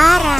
Ara.